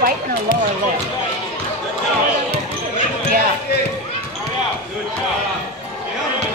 right in her lower lip. Yeah.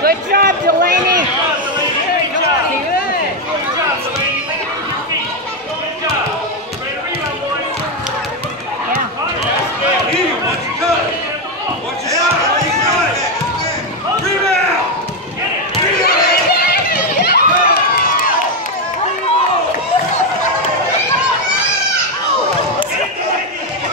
Good job, Delaney.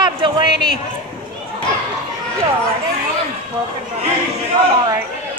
job, Delaney. You're all right. I'm all right.